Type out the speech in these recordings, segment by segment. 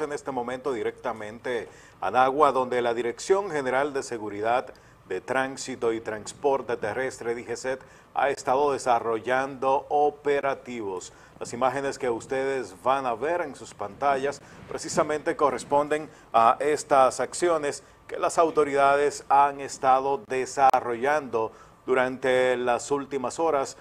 en este momento directamente a Nagua, donde la Dirección General de Seguridad de Tránsito y Transporte Terrestre, DGCET, ha estado desarrollando operativos. Las imágenes que ustedes van a ver en sus pantallas precisamente corresponden a estas acciones que las autoridades han estado desarrollando durante las últimas horas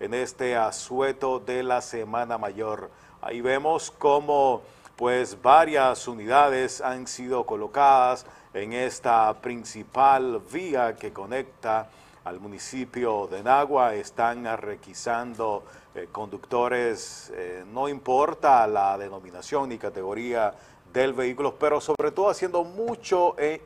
en este asueto de la Semana Mayor. Ahí vemos cómo pues varias unidades han sido colocadas en esta principal vía que conecta al municipio de Nagua. Están requisando eh, conductores, eh, no importa la denominación ni categoría del vehículo, pero sobre todo haciendo mucho eh,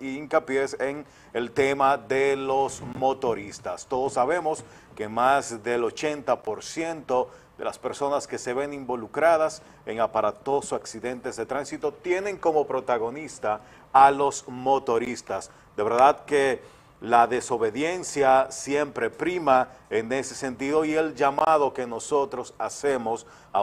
hincapié en el tema de los motoristas. Todos sabemos que más del 80% de las personas que se ven involucradas en aparatosos accidentes de tránsito tienen como protagonista a los motoristas. De verdad que la desobediencia siempre prima en ese sentido y el llamado que nosotros hacemos a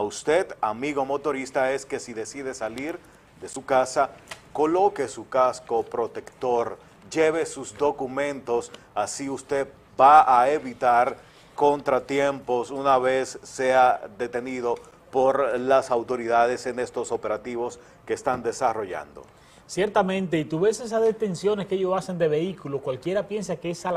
usted, amigo motorista, es que si decide salir de su casa, coloque su casco protector, lleve sus documentos, así usted va a evitar contratiempos una vez sea detenido por las autoridades en estos operativos que están desarrollando. Ciertamente, y tú ves esas detenciones que ellos hacen de vehículos, cualquiera piensa que es al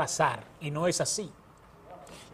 azar y no es así.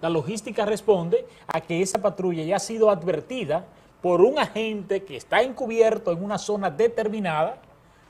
La logística responde a que esa patrulla ya ha sido advertida por un agente que está encubierto en una zona determinada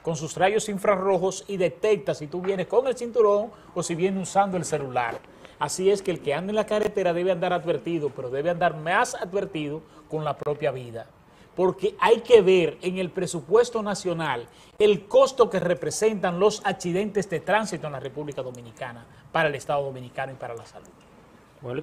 con sus rayos infrarrojos y detecta si tú vienes con el cinturón o si vienes usando el celular. Así es que el que anda en la carretera debe andar advertido, pero debe andar más advertido con la propia vida. Porque hay que ver en el presupuesto nacional el costo que representan los accidentes de tránsito en la República Dominicana para el Estado Dominicano y para la salud.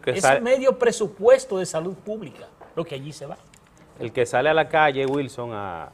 es medio presupuesto de salud pública lo que allí se va. El que sale a la calle, Wilson, a,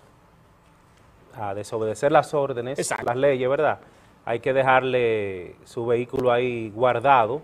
a desobedecer las órdenes, las leyes, ¿verdad? Hay que dejarle su vehículo ahí guardado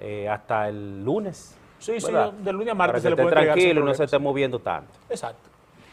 eh, hasta el lunes. Sí, sí, de lunes a martes se le puede tranquilo y no se esté moviendo tanto. Exacto.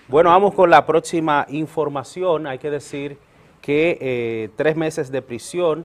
Bueno, vamos con la próxima información. Hay que decir que eh, tres meses de prisión